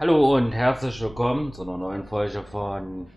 Hallo und herzlich willkommen zu einer neuen Folge von.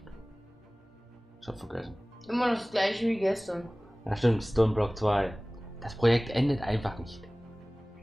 Ich hab vergessen. Immer noch das gleiche wie gestern. Ja, stimmt, Stone Block 2. Das Projekt endet einfach nicht.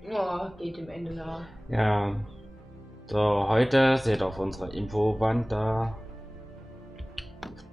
Oh, geht dem Ende nah. Ja. So, heute seht ihr auf unserer Infowand da.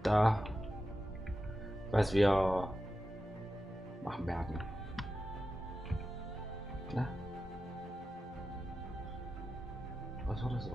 Da. Was wir machen werden. Na? Was war das so?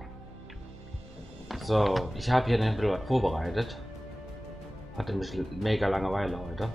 So, ich habe hier ein bisschen was vorbereitet. Hatte mich mega Langeweile heute.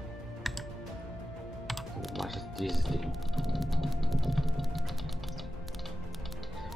So, mach ich jetzt dieses Ding.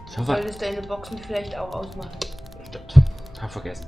Ich hoffe, solltest deine Boxen vielleicht auch ausmachen. Stimmt. Hab vergessen.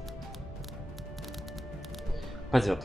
Passiert.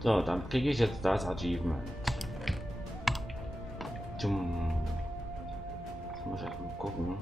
So, dann kriege ich jetzt das Achievement. Tschum. Jetzt muss ich mal gucken.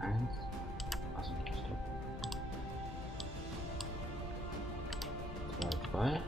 Eins. Zwei.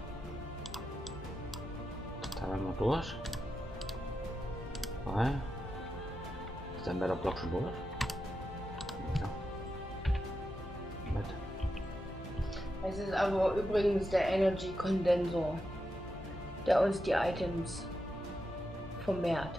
Das teilen wir durch. Drei. Ist der Meta-Block schon durch? Ja. Mit. Es ist aber übrigens der Energy Kondensor, der uns die Items vermehrt.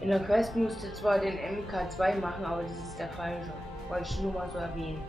In der Quest musst du zwar den MK2 machen, aber das ist der falsche. Wollte ich nur mal so erwähnen.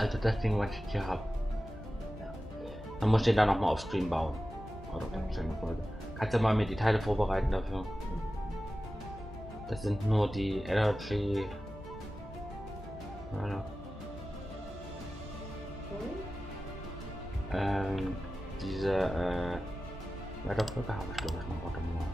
Also das Ding, was ich hier habe. Ja. Dann muss ich den da nochmal auf Stream bauen. Oder kleinen Folge. Kannst du mal mir die Teile vorbereiten dafür? Das sind nur die Energy. Warte. Ähm, diese äh, Weiterbrücke habe ich glaube ich noch. Warte mal.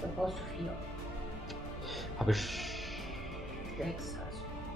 Dann brauchst du vier. Habe ich. Sechs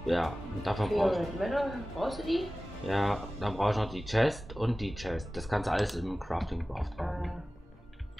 Ja, und davon du. brauche ich. 400 Männer, brauchst du die? Ja, dann brauche ich noch die Chest und die Chest. Das kannst du alles im Crafting beauftragen.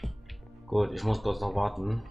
Äh, Gut, ich muss kurz noch warten.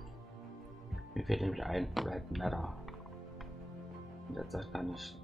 Mir fehlt nämlich ein Red Matter. Und Jetzt soll ich gar nicht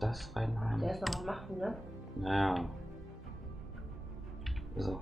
das der reinhauen. ist noch am Machen, ne? Naja. So.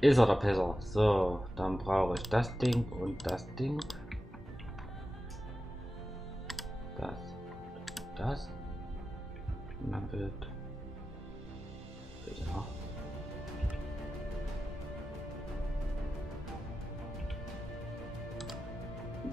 Ist er der Pisser. So, dann brauche ich das Ding und das Ding. Das. Das. Und dann wird. Ja.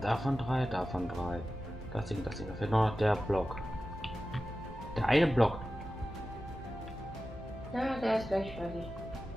Davon drei, davon drei. Das Ding, das Ding. Da fehlt nur noch der Block. Der eine Block. Ja, der ist gleich fertig.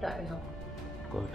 Da ist er. Gut.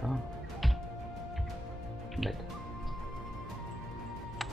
Da.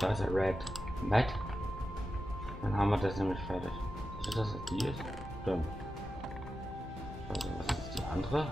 Da ist er Red. Matt. Dann haben wir das nämlich fertig. Ist das die ist? Stimmt. Also was ist die andere?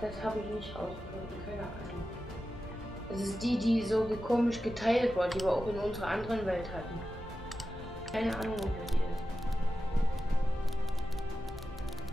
Das habe ich nicht rausgefunden, keine Ahnung. Es ist die, die so komisch geteilt war, die wir auch in unserer anderen Welt hatten. Keine Ahnung, wofür die ist.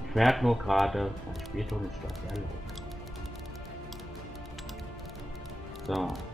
Ich merke nur gerade, mein Spielton ist doch sehr laut. So.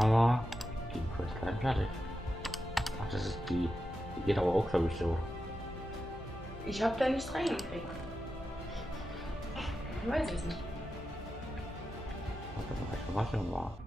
Wir die Questline fertig. Ach, das ist die. Die geht aber auch, glaube ich, so. Ich habe da nichts reingekriegt. Ich weiß es nicht. Warte mal, ich was schon war.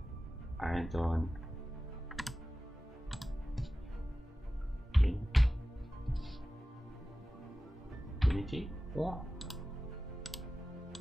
Ein so ein. In- Infinity? Ja.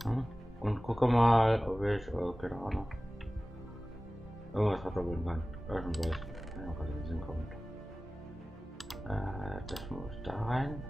Hm. Und gucke mal, ob ich, äh, keine Ahnung. Irgendwas verdoppeln kann. Irgendwas. Ja, was in den Sinn kommt. Äh, das muss da rein.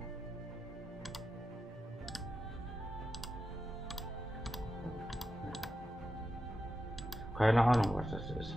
Keine Ahnung, was das ist.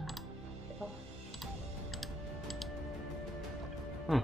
Hm.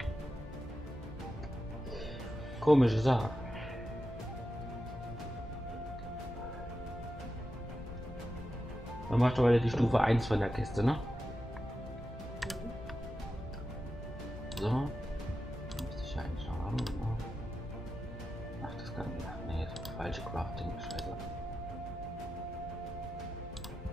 Komische Sache. Dann machst du weiter die Stufe 1 von der Kiste, ne? So.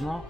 Ich noch.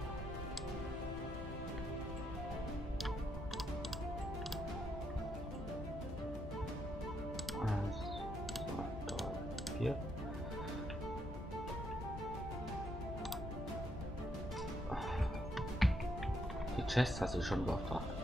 Die Chest hast du schon beauftragt.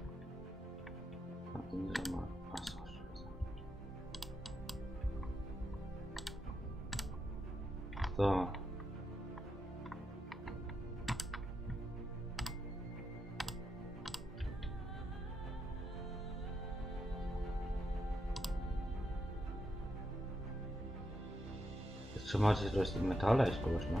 Jetzt mal sich durch den Metall leicht durch, ne?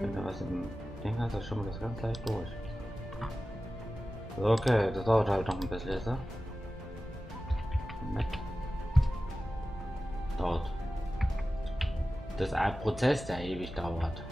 Wenn du Mhm. was im Ding hast, dann schon mal das ganz leicht durch. Okay, das dauert halt noch ein bisschen, so. Nett. Dauert. Das ist ein Prozess, der ewig dauert.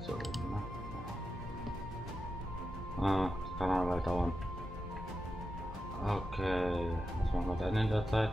So, ne? Ah, das kann aber dauern. Okay, was machen wir dann in der Zeit?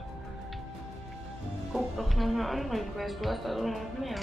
Guck doch noch eine andere Quest. Du hast also noch mehr.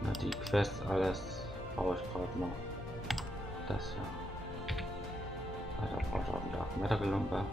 Na, die Quest, alles brauche ich gerade noch. Das ja. Ah, da brauche ich auch wieder 8 Meter gelungen.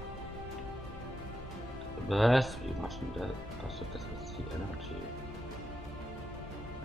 Was? Wie machst du das? Achso, das ist die Energy.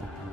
Aha.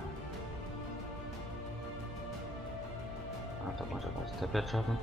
Ah, da muss ich aber das Tablet schaffen.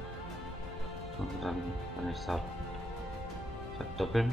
Und dann, wenn ich es habe, verdoppeln.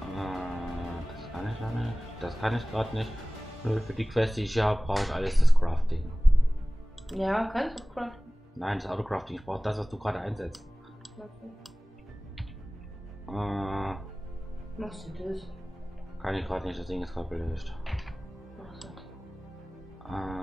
Ah, das kann ich ja nicht. Das kann ich gerade nicht. Nö, für die Quest, die ich ja habe, brauche ich alles das Crafting. Ja, kannst du craften. Nein, das Autocrafting. Ich brauche das, was du gerade einsetzt. Okay. Äh, Machst du das? kann ich gerade nicht. Das Ding ist gerade belegt. Machst du. Ähm,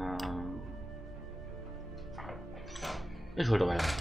ich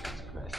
das Quest.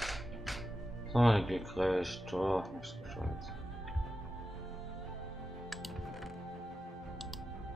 So, gekriegt. Oh, nichts Bescheid.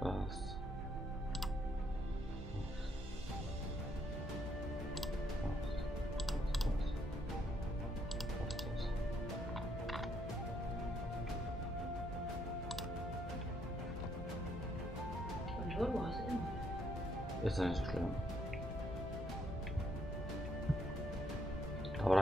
Was? Ist ja nicht so schlimm.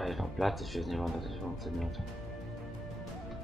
Eigentlich noch Platz. Ich weiß nicht, wann das nicht funktioniert.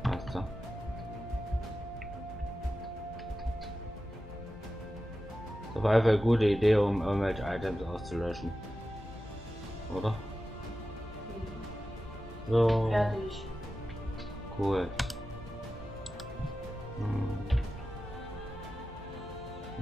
Weißt du? Das war einfach eine gute Idee, um irgendwelche Items auszulöschen. Oder? So. Fertig. Cool. Hm.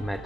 Matt.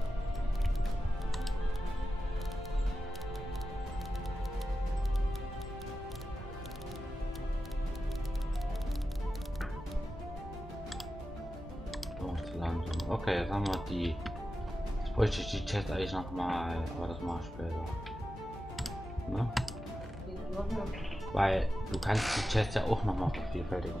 Chest ja auch noch mal vervielfältigen.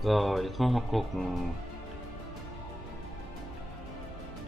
So, jetzt mal mal gucken.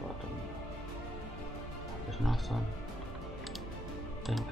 Warte. Hab ich noch so ein Ding?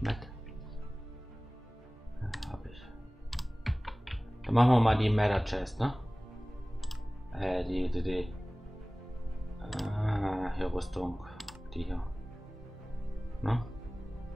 Nett. Ja, hab ich. Dann machen wir mal die Matter Chest, ne? Äh, die, die, die. Hier Rüstung. Die hier. Ne?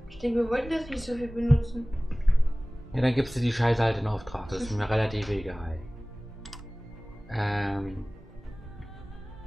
Ich denke, wir wollten das nicht so viel benutzen. Ja, dann gibst du die Scheiße halt in Auftrag. Das ist mir relativ egal. Ähm.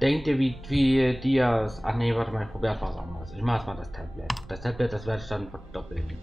Denkt ihr, wie, wie dir. Ach nee, warte mal, ich probiere was anderes. Ich mache mal das Tablet. Das Tablet, das werde ich dann verdoppeln.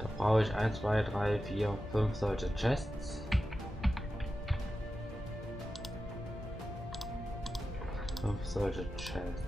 Da brauche ich 1, 2, 3, 4, 5 solche Chests. 5 solche Chests.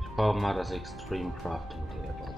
Ich brauche mal das Extreme Crafting Table.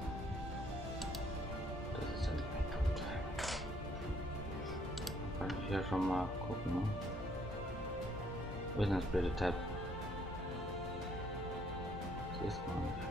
Das ist nicht gut. Kann ich ja schon mal gucken. Wo ist denn das blöde Tab? Das ist gar nicht.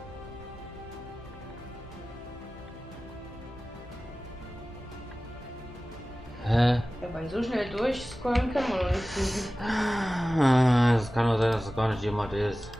Hä? Ja, weil so schnell durchscrollen kann man doch nicht. Ah, Es kann nur sein, dass es gar nicht jemand ist.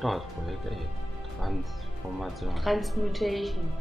Doch, das Projekt, ey. Transformation. Transmutation.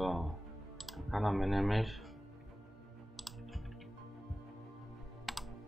So. Dann kann er mir nämlich.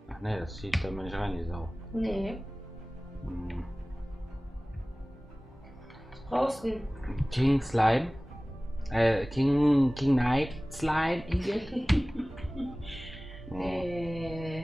Ach ne, das zieht da nicht rein, die Sau. Nee. Hm. Was brauchst du? King Slime. Äh, King, King Knight Slime. Äh.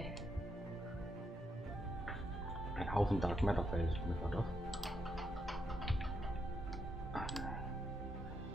ein Haufen Dark Matter fällt mir gerade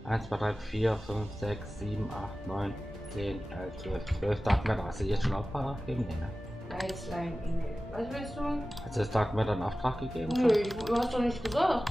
1, 2, 3, 4, 5, 6, 7, 8, 9, 10, 11, 12, 12 Dark Matter. Hast du jetzt schon Auftrag gegeben? Nee, ne? Night Slime E-Mail. Was willst du? Hast du das Dark Matter einen Auftrag gegeben? Nö, du hast doch nicht gesagt.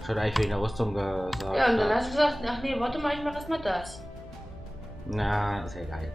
Ich hatte eigentlich wegen der Rüstung gesagt. Ja, und dann hast du gesagt, ach nee, warte mal, ich mach erst mal das. Na, ist ja egal.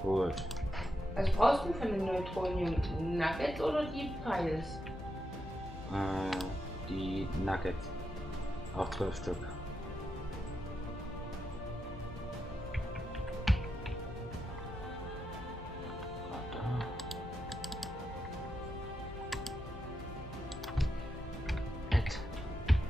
Gut. Was brauchst du von den Neutronium? Nuggets oder die Piles? Äh, die Nuggets. Auch zwölf Stück.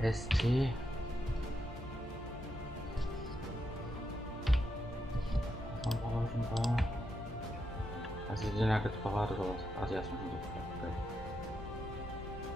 ST.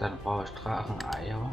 Dann brauche ich Dracheneier.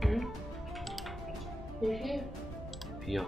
Hm? Wie viel? Vier.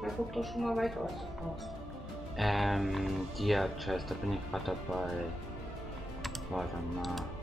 Na, guck doch schon mal weiter, du brauchst. Ähm, Dia Chest, da bin ich gerade dabei. Warte mal.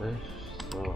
Ich. So.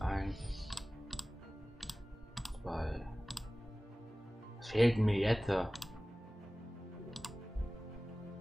Eins. Zwei. Was fehlt mir jetzt?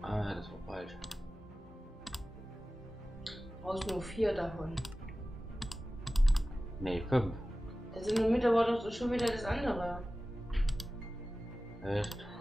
Ah, das war falsch. Du brauchst nur vier davon. Nee, fünf. Das in der Mitte war doch schon wieder das andere. Echt?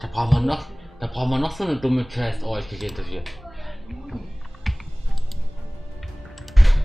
Da brauchen wir noch, da brauchen wir noch so eine dumme Chest. Oh, ich gehe das hier.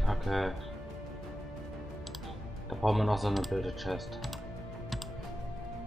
Okay. Da brauchen wir noch so eine blöde Chest.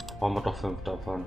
Da brauchen wir doch fünf davon.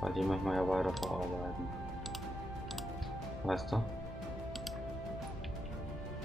Weil die müssen wir ja weiter verarbeiten. Weißt du?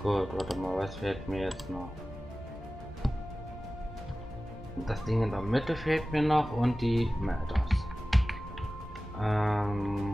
Gut, warte mal, was fehlt mir jetzt noch? Das Ding in der Mitte fehlt mir noch und die Matters. Ähm,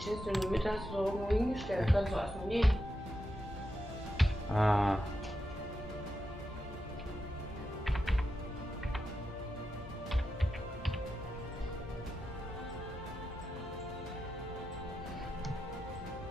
Die Chest in der Mitte hast du irgendwo hingestellt. Kannst du erstmal nehmen. äh,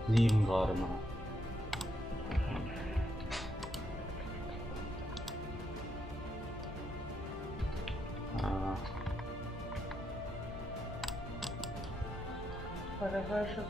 sieben gerade mal. Falsche.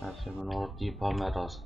Jetzt immer nur die paar Meters.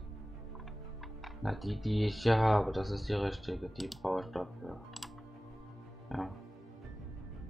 Na, die, die ich hier habe, das ist die richtige. Die brauche ich dafür. Ja.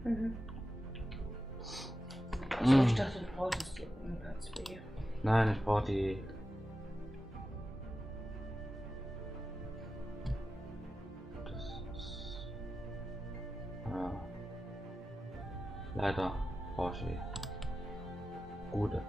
Mhm. Also ich dachte, du brauchst die irgendwas B. Nein, ich brauche die. Ja. Leider brauche ich die. Gute.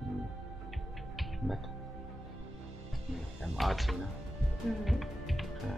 Hm. Met. Nee, MAC, ne? Mhm. Okay.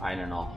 Eine noch.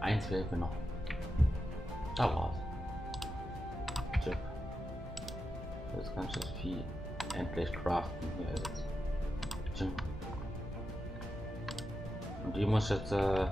Eins fehlt mir noch. Da war's. Chip. Jetzt kannst du das Vieh endlich craften. Hier ist es. Chip. Und die muss jetzt. Äh,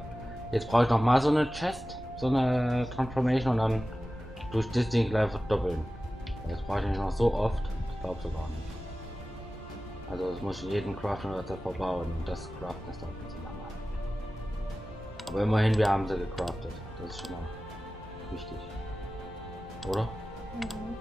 jetzt brauche ich noch mal so eine Chest, so eine Transformation und dann durch das Ding gleich verdoppeln. Das brauche ich nicht noch so oft. Das glaubst du gar nicht. Also das muss ich jeden Craften oder verbauen und das Craften ist doch ein bisschen lange. Aber immerhin, wir haben sie gecraftet. Das ist schon mal wichtig. Oder? Mhm.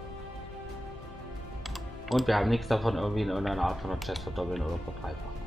Und wir haben nichts davon, irgendwie in irgendeiner Art von einer Chest verdoppeln oder verdreifachen.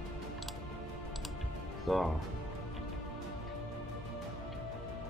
So.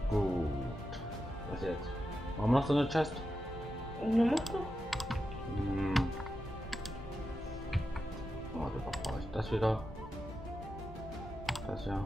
Gut. Was jetzt? Warum noch so eine Chest? Machst du? Hm. Oh, da brauche ich das wieder. Das ja.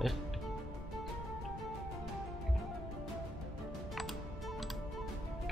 Echt?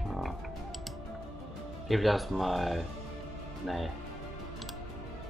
Ah. Gib das mal. Nee.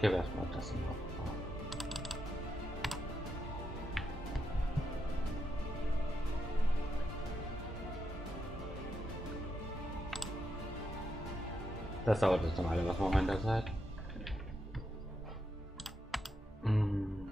Gib erstmal das noch. Ah. Das dauert jetzt noch alle was machen wir in der Zeit. Hm.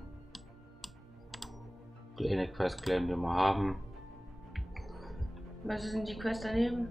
Die eine Quest claim, die wir haben. Was sind die Quests daneben?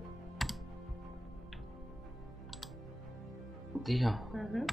Die hier. Mhm.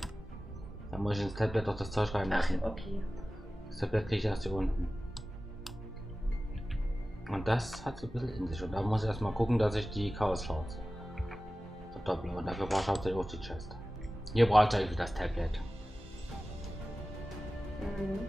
Da muss ich ins Tablet doch das Zeug Ach, reinlassen. okay. Das Tablet kriege ich erst hier unten. Und das hat so ein bisschen in sich. Und da muss ich erstmal gucken, dass ich die Chaos Shorts verdopple. Und dafür brauche ich hauptsächlich auch die Chest. Hier braucht ihr das Tablet. Mhm.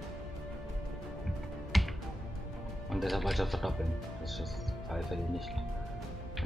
Und deshalb wollte ich das verdoppeln. Das ist alle Fälle nicht.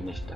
Nicht da.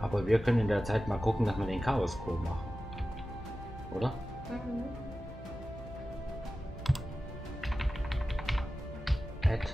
Aber wir können in der Zeit mal gucken, dass wir den Chaos Cool machen. Oder? Mhm. Add.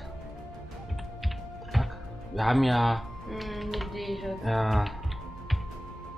Zack. Wir haben ja. Mhm. Ja.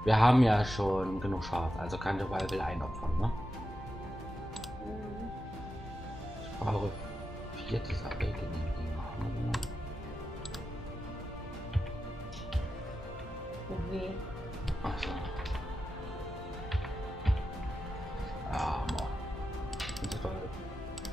Wir haben ja schon genug Schaf, also kann der Rival einopfern, ne? Mhm. Ich brauche vier dieser Awakening-Dinger. Haben wir Ja, Mann.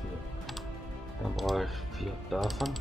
Vier. Dann brauche ich vier davon.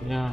Vier.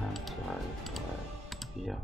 Eins, zwei, drei, vier.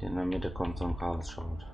In der Mitte kommt so ein Chaos schaut.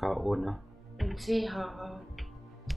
K.O. ne? Ein CH.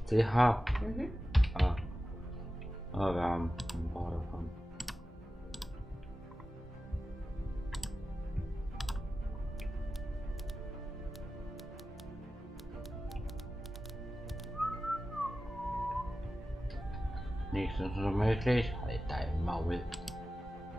CH. Mhm. Ah. Ah, wir haben ein paar davon. Nichts ist möglich. Halt dein Maul.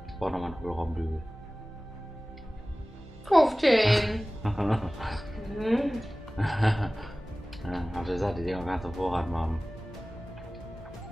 Ich brauche nochmal einen Hohlraumbügel. 15. mhm. Ja, hab gesagt, die Dinger kannst du Vorrat machen.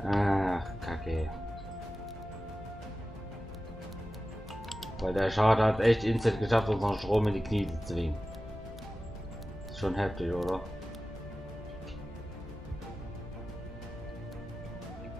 Ach, kacke. Weil der Schade hat echt instant geschafft, unseren Strom in die Knie zu zwingen. Ist schon heftig, oder?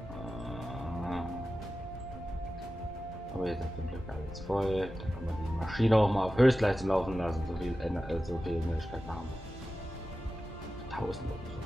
Ah. Aber jetzt ist zum Glück alles voll. Da kann man die Maschine auch mal auf Höchstleistung laufen lassen, so viel, äh, so viel Möglichkeiten haben. 1000 oder so.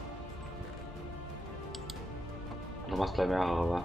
Du machst gleich mehrere, wa?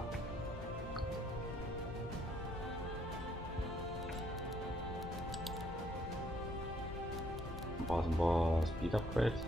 Brauchst ein paar Speed Upgrades?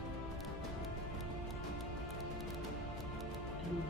Nee,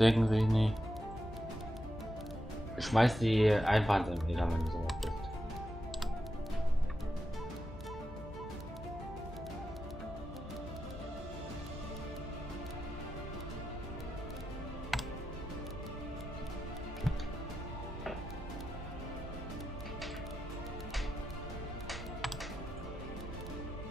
denken sie nicht. Schmeiß die einfach ins Entweder, wenn du sowas bist.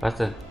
Was denn?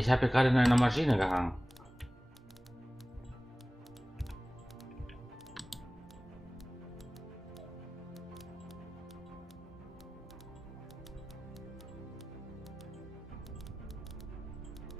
Ich habe gerade in einer Maschine gehangen.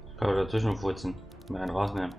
Ich kann dazwischen furzen. Mir einen rausnehmen.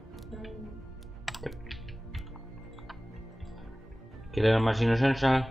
Geht der Maschine schön schnell?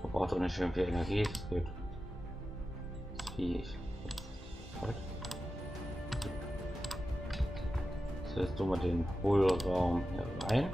Verbraucht auch nicht schön viel Energie. Ist gut. Ist Jetzt tun wir den Hohlraum hier rein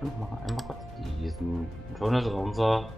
und machen einmal kurz diesen. Und schon ist unser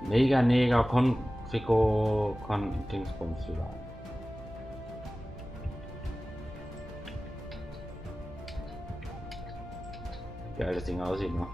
mega mega Konfigo Kon Dingsbums wieder. Wie geil das Ding aussieht, ne?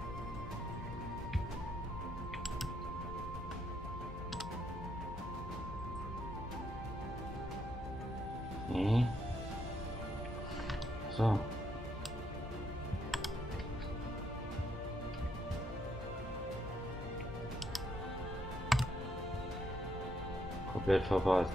Komplett verpasst.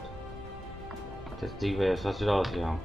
Das Ding wäre jetzt fast wieder ausgegangen.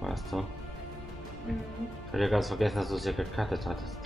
Weißt du? Mhm. Ich hatte ganz vergessen, dass du es ja gecuttet hattest.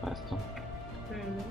Weißt du? Mhm.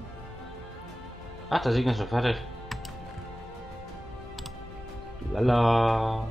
Ach, der Sieg ist schon fertig. Lala.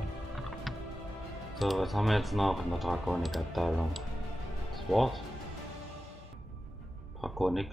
So, was haben wir jetzt noch in der Drakonik-Abteilung? Das Wort? Drakonik.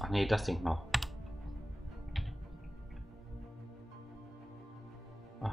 Ach nee, das Ding noch.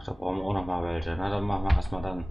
Ach, da brauchen wir auch noch mal welche. Na, dann machen wir erstmal dann.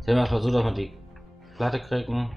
Sehen wir erstmal so, dass wir die Platte kriegen.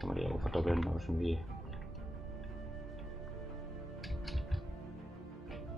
Kann man die auch verdoppeln, aber schon wie.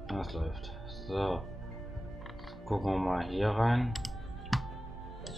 Das läuft. So. Jetzt gucken wir mal hier rein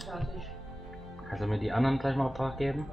fertig. Kannst du mir die anderen gleich mal Auftrag geben?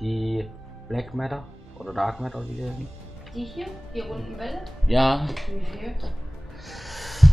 Die Black Matter oder Dark Matter, wie die Die hier? Die runden Bälle? Ja. Wie viel?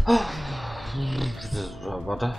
Oh. Warte.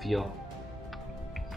Vier.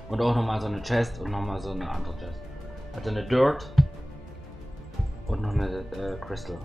Und auch nochmal so eine Chest und nochmal so eine andere Chest. Also eine Dirt und noch eine äh, Crystal.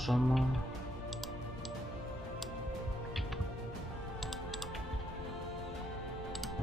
Schon mal.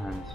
Eins,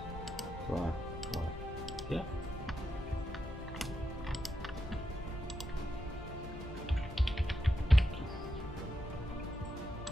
zwei, drei, vier.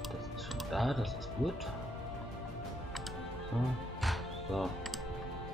Das ist schon da, das ist gut. So, so.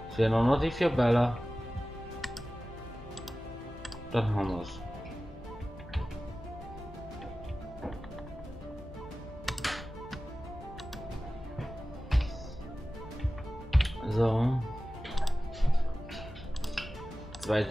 Es fehlen noch die vier Bälle. Dann haben wir es.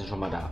Sind schon mal da.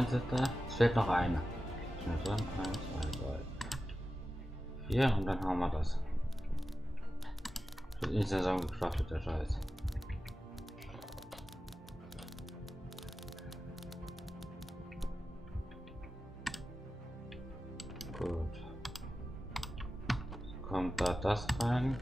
Ist da. Es fehlt noch. Schnell dran. Eins, zwei, drei, Hier und dann haben wir das. Wird insgesamt gecraftet, der Scheiß. Gut. Kommt da das rein?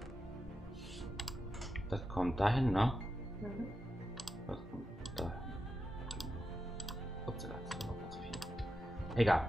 Das kommt dahin, ne? Mhm. Was kommt dahin? Ups, das noch zu viel. Egal.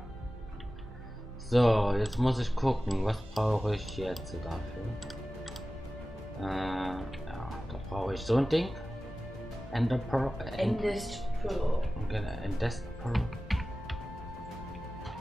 So, jetzt muss ich gucken, was brauche ich jetzt dafür. Äh, ja, da brauche ich so ein Ding. Ender Pearl. Endest genau, Endest Pearl.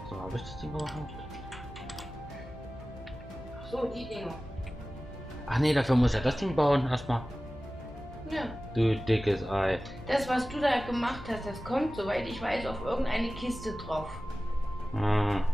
So, habe ich das Ding gemacht? Ach so, die Dinger. Ach nee, dafür muss er das Ding bauen erstmal. Ja. Du dickes Ei. Das, was du da gemacht hast, das kommt, soweit ich weiß, auf irgendeine Kiste drauf. Hm.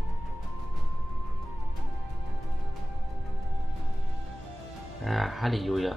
Ja, Halleluja.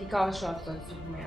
Die Chaos Shards sollst du mehr.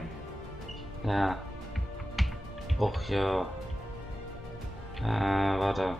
Ja. Och ja. Äh, warte.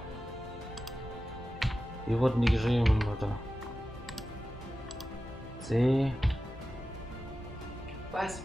Wie wurden die geschrieben? Warte. C, Was?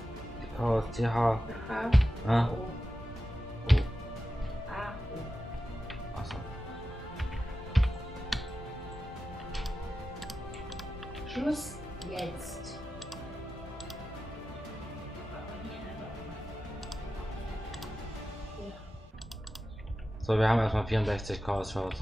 Chaos, CH. H. Ah, O. oh, A. O. achso. Schluss jetzt. So, wir haben erstmal 64 Chaos Shows.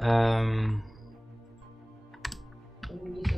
Ähm,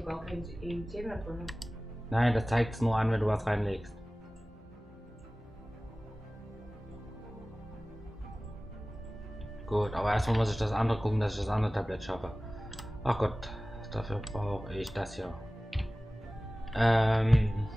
Sogar kein mehr drin. nein, das zeigt es nur an, wenn du was reinlegst. Gut, aber erstmal muss ich das andere gucken, dass ich das andere Tablet schaffe. Ach Gott, dafür brauche ich das hier. Ähm.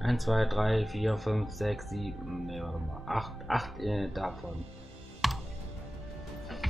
1, 2, 3, 4, 5, 6, 7, ne, warte mal. 8, 8 äh, davon.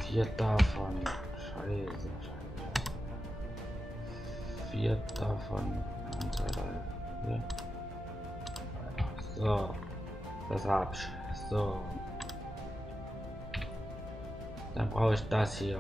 4 davon. Scheiße. 4 davon. 1, 2, 3, 4. So. Das hab ich. So. Dann brauche ich das hier.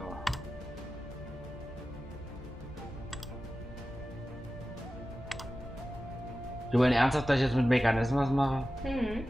Du meinst ernsthaft, dass ich jetzt mit Mechanismus mache? Mhm.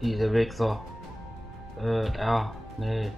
Diese Wichser. Äh, ja, nee.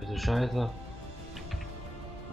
Bitte scheiße.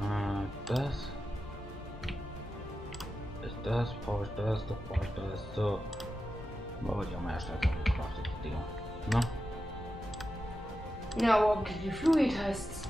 Äh, das. Ist das, brauche ich das, das brauche ich das. So. Baue die auch mal erst einfach gecraftete Dinger. Ne? Ja, aber ob du die Fluid hast,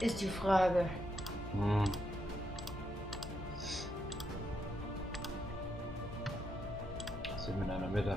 ist die Frage. Hm. Sind wir in einer Mitte.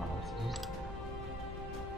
Ah?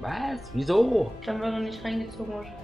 Was? Wieso? Dann war noch nicht reingezogen. oder?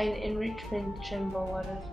Ein Enrichment Chamber war das.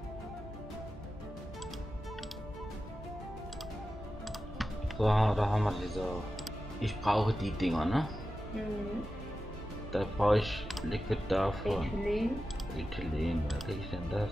So, da haben wir diese. Ich brauche die Dinger, ne? Mhm. Da brauche ich Liquid davon. Ethylen. Ethylen, wer krieg ich denn das?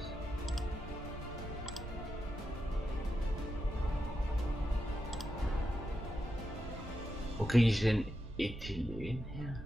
Wo kriege ich denn Ethylen her?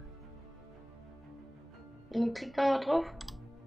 Und klick da mal drauf.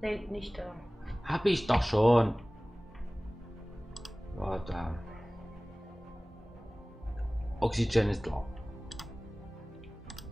Nein, nicht da. Hab ich doch schon. Warte. Oxygen ist drauf.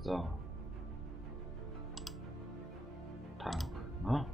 So. Tank, ne?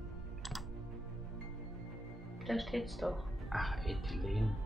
Da steht's doch. Ach, Ethylen.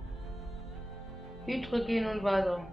Hydrogen und Wasser.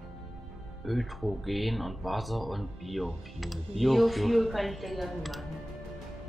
Östrogen und Wasser und Biofuel. Biofuel kann ich dir gerne machen.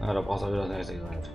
Ja, da brauchst du wieder das nächste Gerät.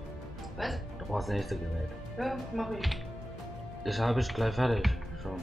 Was? Du brauchst das nächste Gerät. Ja, mach ich. Ich habe ich gleich fertig. Schon.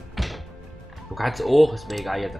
Du kannst auch, ist mir egal jetzt.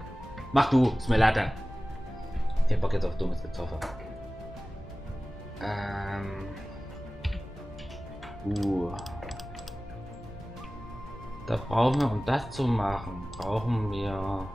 Mach du, ist mir latte. Ich hab Bock jetzt auf dummes Gezoffer. Ähm. Uh. Da brauchen wir, um das zu machen, brauchen wir.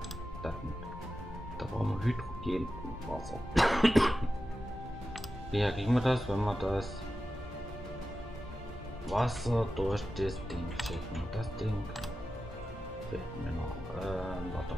Da, da brauchen wir Hydrogen und Wasser. Wie kriegen wir das, wenn wir das Wasser durch das Ding schicken? Das Ding fehlt mir noch. Ähm, warte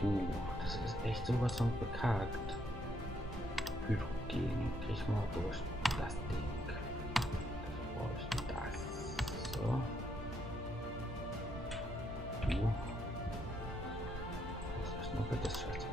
Uh, das ist echt sowas von bekackt. Hydrogen. Krieg ich mal durch das Ding. Dafür brauche ich das. So. Uh. Das ist nur für das Scheiße.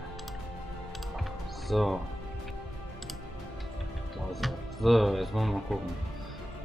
So. So, jetzt wollen wir mal gucken.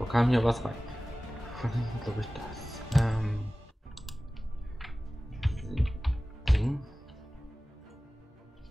Wo kam hier was rein? Von glaube ich das. Ähm. Ding.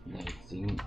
Ne, Ding.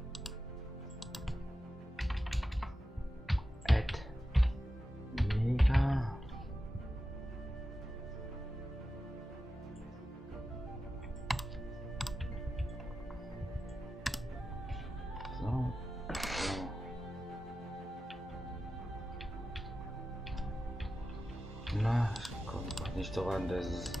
Nicht so ran. Das ist,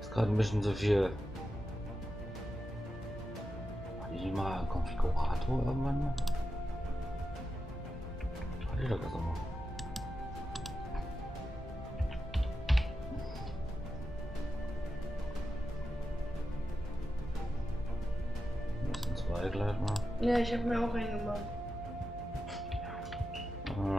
ist gerade ein bisschen zu viel. Hatte ich mal einen Konfigurator irgendwann? Hatte ich doch das immer. Das sind zwei gleich mal. Ja, ich habe mir auch einen gemacht.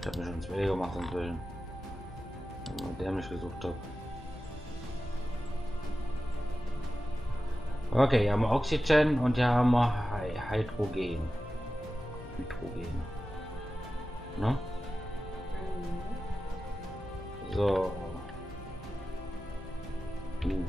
Ich habe mir schon zwei gemacht inzwischen. Der mich gesucht hat. Okay, hier haben wir Oxygen und hier haben wir Hy- Hydrogen. Hydrogen. Ne? So. Uh.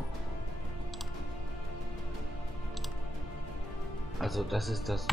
Also das ist das.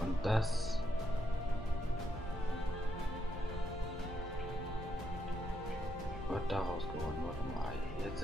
Und das. Wird daraus gewonnen. Warte mal. Jetzt,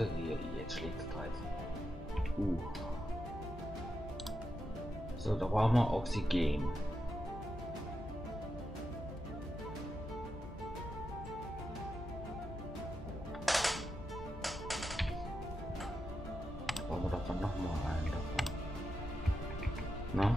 jetzt schlägt es 13. Uh. So, da brauchen wir Oxygen. Brauchen wir davon noch mal einen davon. Na?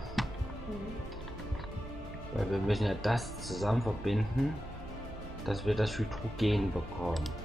Weil wir müssen ja das zusammen verbinden, dass wir das Hydrogen bekommen.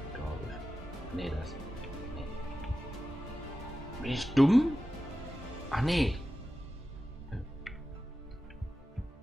Nee, das. Nee. Bin ich dumm? Ah, nee.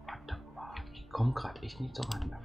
Warte mal, ich komme gerade echt nicht so ran.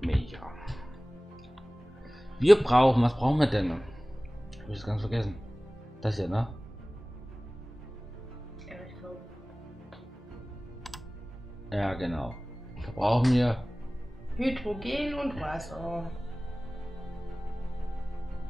Mega. Wir brauchen, was brauchen wir denn? Ich das ganz vergessen. Das hier, ne? Ja, ich glaube. Ja, genau. Da brauchen wir Hydrogen und Wasser.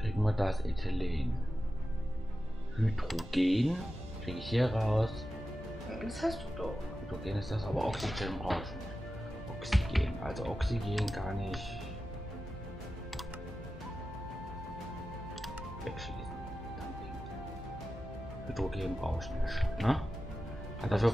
kriegen wir das Ethylen. Hydrogen kriege ich hier raus. Das hast du doch. Hydrogen ist das, aber Oxygen nicht. Oxygen, also Oxygen kann ich wegschließen. Hydrogen brauche ich nicht. Ne? Ah, Dafür,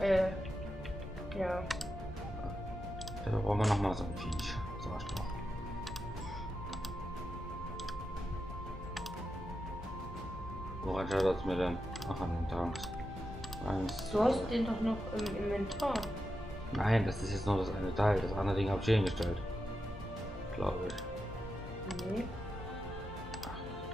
Äh, ja. Dafür brauchen wir noch mal so ein Viech. So was noch. Woran scheitert es mir denn? Ach, an den Tanks. Eins, Du hast den doch noch im Inventar. Nein, das ist jetzt nur das eine Teil. Das andere Ding habe ich hier hingestellt. Glaube ich. Nee.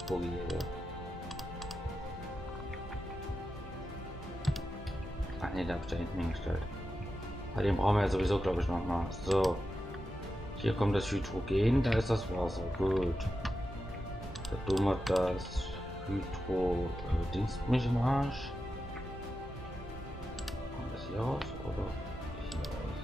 Bogiejäger. Ach ne, da habe ich da hinten hingestellt. Dem brauchen wir ja sowieso, glaube ich, noch mal. So. Hier kommt das Hydrogen, da ist das Wasser. Gut. Da wir das Hydro... Äh, Dings mich im Arsch. Kommt das hier raus, oder? Hier raus.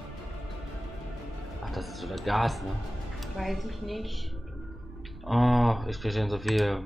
Ach, das ist wieder Gas, ne? Weiß ich nicht. Oh, ich kriege schon so viel.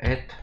Add.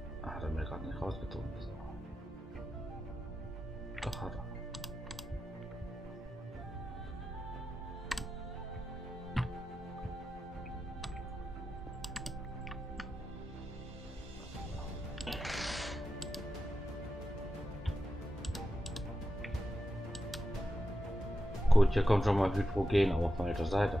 Schon mal Hydrogen auf falscher Seite.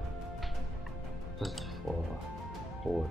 Das ist vor. Rot.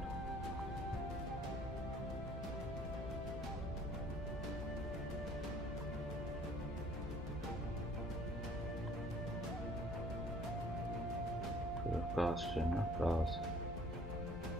Gas stehen, ne? Gas.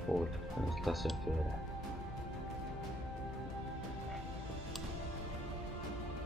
Rot. Was ist das denn für...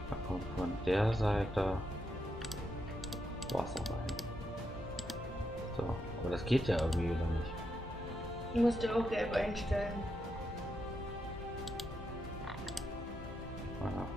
Da kommt von der Seite Wasser rein. So, aber das geht ja irgendwie wieder nicht. Du musst dir auch gelb einstellen. Ja.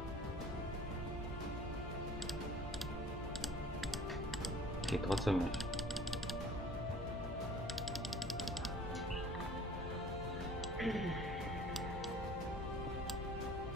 Geht trotzdem nicht.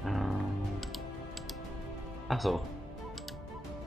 Ähm. Ach so.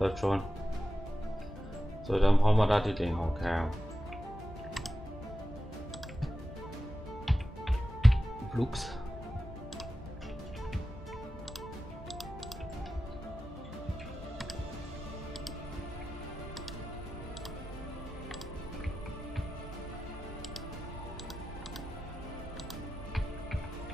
Läuft schon. So, dann brauchen wir da die Dinge, okay. Flux.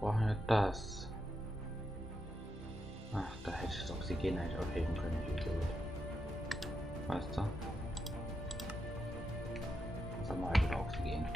Brauchen ja das. Ach, da hätte ich das Oxygen halt aufheben können. Weißt du? Was haben wir halt wieder Oxygen?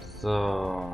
So.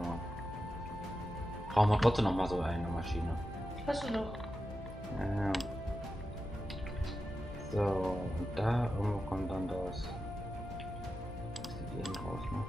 Brauchen wir trotzdem noch mal so eine Maschine. Hast du noch? Ja. So, und da irgendwo kommt dann das. Oxygen raus, ne?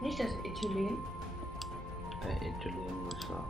Nicht das Ethylen. Bei ich sagen.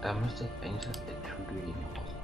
Da müsste jetzt eigentlich das Ethylen raus.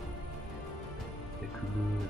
Ethylen,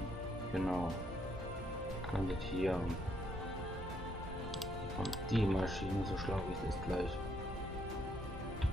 genau. Landet hier. Und die Maschine, so schlau wie es ist, gleich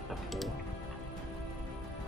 davor.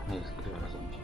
Ne, das geht ja so nicht.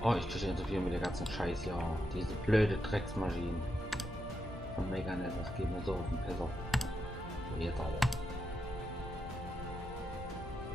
Oh, ich kriege so viel mit der ganzen Scheiß ja. Diese blöde Drecksmaschinen von Meganet, das geht mir so auf den Pisser. So, jetzt aber.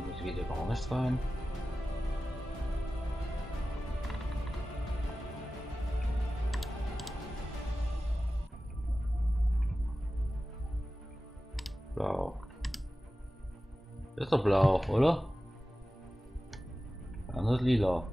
Muss wieder gar nichts rein. Blau. Ist doch blau, oder? Anders lila.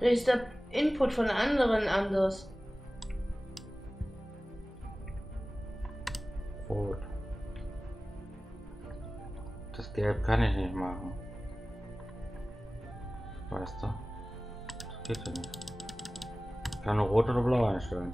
Ist der Input von anderen anders. Gelb kann ich nicht machen. Weißt du? Das geht ja nicht. Ich kann nur Rot oder Blau einstellen.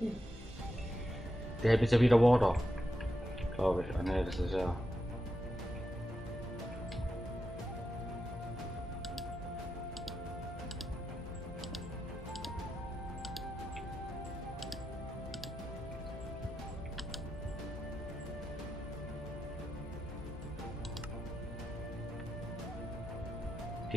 Hm. Gelb ist ja wieder Water. Glaube ich. Ah ne, das ist ja.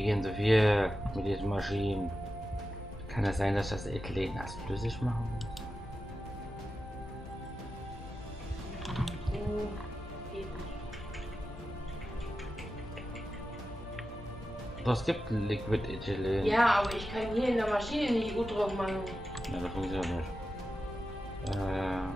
Wir gehen so viel mit diesen Maschinen. Kann es sein, dass das Ethylen erst flüssig machen muss? Das gibt Liquid Ethylen. Ja, aber ich kann hier in der Maschine nicht gut drauf machen. Ja, das funktioniert nicht. Äh.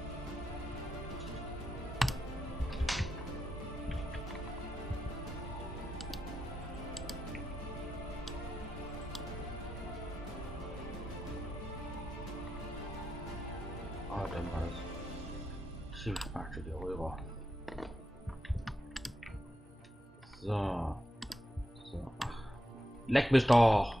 Leck mich doch!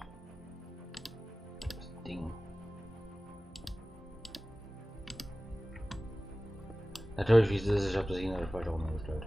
Das Ding. Natürlich, wie es ist, ich habe das Ihnen falsch umgestellt.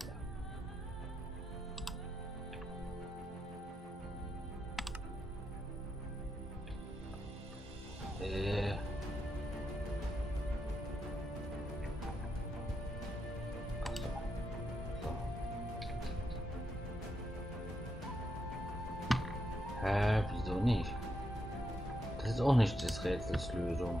Des Rätsels Lösung.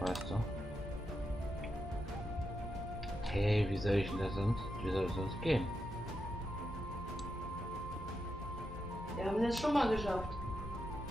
Weißt du? Hey, wie soll ich denn das sonst? Wie soll es sonst gehen? Wir haben das schon mal geschafft.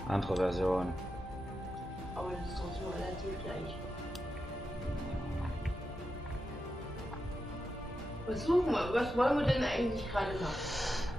Andere Version. Aber das ist trotzdem relativ gleich. Was suchen wir? Was wollen wir denn eigentlich gerade machen?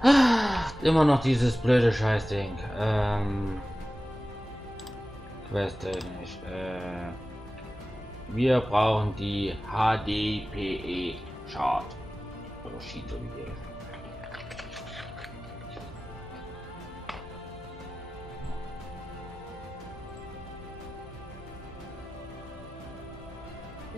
Ah, Immer noch dieses blöde Scheißding. Ähm. Questtechnisch. Äh. Wir brauchen die HDPE Chart. Oder Sheet so wie.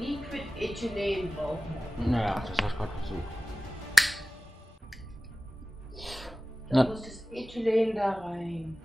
Liquid Ethylene brauchen wir. Naja, das hast du gerade versucht. Da muss das Ethylen da rein.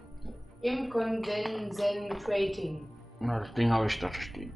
Im Condensating. Na, das Ding habe ich da stehen.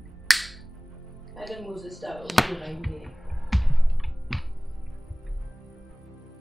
Ja, dann muss es da irgendwie reingehen.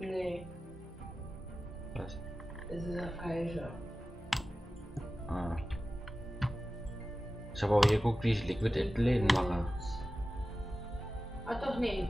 Nee, Was? das ist der falsche. Ah. Ich habe aber geguckt, wie ich Liquid Ethylene mache. Ah doch, nee.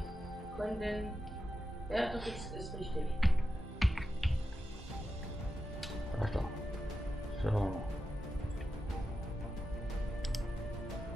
Konden... Ja, doch, das ist richtig. Ist doch. So.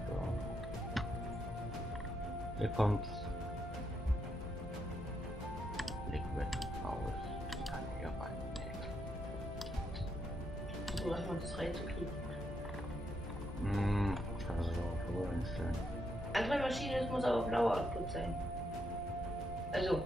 So. Hier kommt Liquid raus. Das kann hier rein. So, erstmal das reinzukriegen. Hm, ich kann das aber auch so einstellen. Andere Maschine, es muss aber blauer Output sein. Also,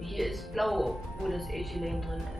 hier ist blau, wo das Ethylen drin ist.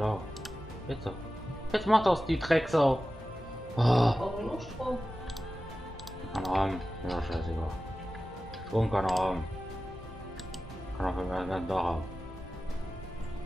Blau. Jetzt. Jetzt macht aus die Drecksau. Oh, noch Strom? kann haben. Ja, scheißegal. Strom kann er haben. Kann er für den ganzen Tag haben.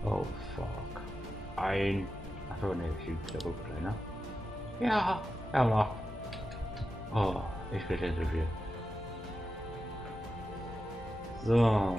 Oh, fuck. Ein. Achso, ne, ich schieb der Rückblende, ne? Ja, er macht. Oh, ich krieg jetzt zu viel. So,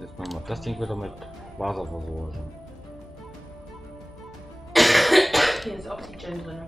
jetzt machen wir das Ding wieder mit Wasser versorgen. Hier ist Oxygen drin.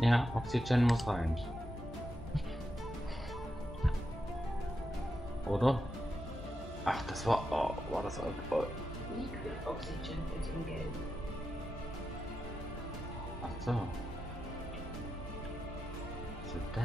Ja, Oxygen muss rein. Oder? Ach, das war. Oh, war das auch. Oh. Liquid Oxygen ist im Gelb. Ach so. So das.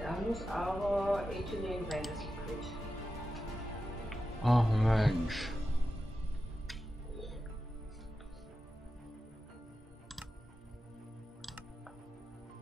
Da muss aber Ethylen rein, das Liquid. Oh Mensch.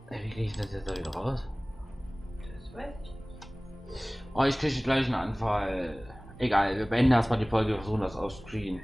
Ey, wie kriege ich das jetzt da wieder raus? Das weiß ich nicht. Oh, ich kriege gleich einen Anfall. Egal, wir beenden erstmal die Folge, wir versuchen das offscreen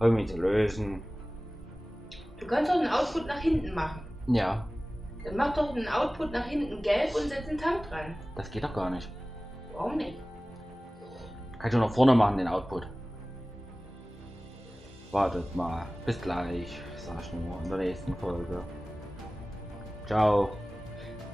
irgendwie zu lösen. Du kannst doch einen Output nach hinten machen. Ja, Dann mach doch einen Output nach hinten gelb und setz einen Tank dran. das geht doch gar nicht. Warum nicht? Kann ich schon nach vorne machen, den Output. Wartet mal. Bis gleich, sag ich nur in der nächsten Folge. Ciao.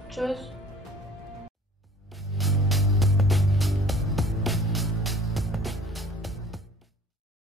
Tschüss.